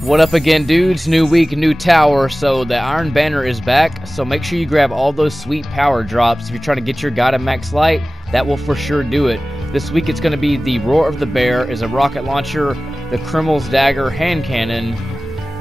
What up again, dudes? New week, new tower. So the Iron Banner is back. So make sure you grab all those sweet power drops. If you're trying to get your to max light, that will for sure do it. This week it's going to be the Roar of the Bear is a rocket launcher, the Criminal's Dagger hand cannon,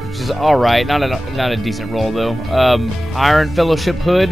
which is all right. Not a not a decent roll though. Um, Iron Fellowship hood,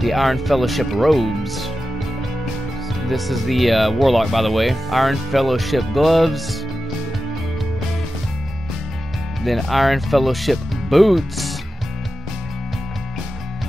the Iron Fellowship robes. This is the uh, Warlock, by the way. Iron Fellowship gloves then Iron Fellowship boots.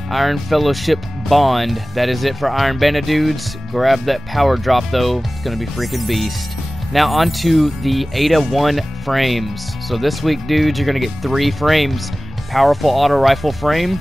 Iron Fellowship bond. That is it for Iron Banner dudes. Grab that power drop though. It's gonna be freaking beast. Now onto the Ada 1 frames. So this week, dudes, you're gonna get three frames. Powerful auto rifle frame.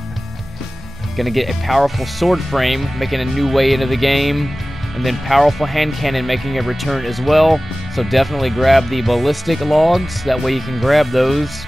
Gonna get a powerful sword frame, making a new way into the game. And then powerful hand cannon making a return as well. So definitely grab the ballistic logs. That way you can grab those.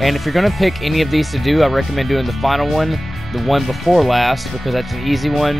And if you're going to pick any of these to do, I recommend doing the final one, the one before last, because that's an easy one.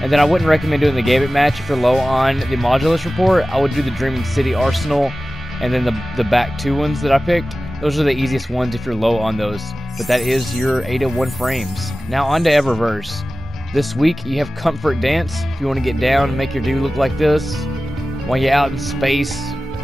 And then I wouldn't recommend doing the Gambit match if you're low on the Modulus report. I would do the Dreaming City Arsenal and then the, the back two ones that I picked. Those are the easiest ones if you're low on those. But that is your Ada 1 frames. Now on to Eververse. This week you have Comfort Dance. If you want to get down and make your dude look like this, while you're out in space,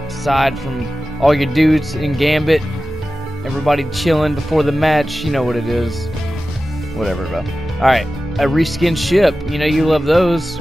aside from all your dudes in Gambit, everybody chilling before the match, you know what it is. Whatever, bro. Alright, a reskin ship. You know you love those.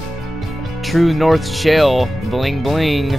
True North Shell, bling bling.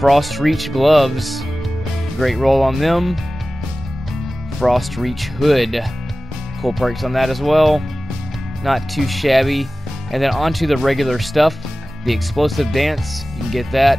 Frost Reach gloves. Great roll on them. Frost Reach hood. Cool perks on that as well. Not too shabby. And then onto the regular stuff. The explosive dance. You can get that.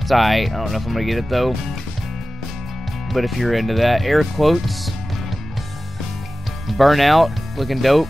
It's alright. I don't know if I'm gonna get it though. But if you're into that, air quotes. Burnout, looking dope.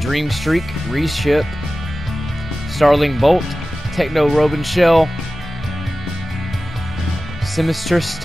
Dream Streak, Reship. Starling Bolt, Techno Robin Shell. Sinistrist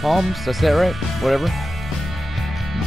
Palms, that's that right? Whatever.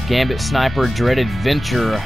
Gambit Sniper Dreaded Venture.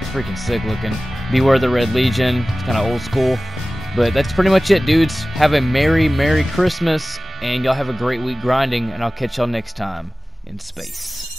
It's freaking sick looking. Beware the Red Legion. It's kind of old school. But that's pretty much it, dudes. Have a Merry, Merry Christmas, and y'all have a great week grinding, and I'll catch y'all next time in space.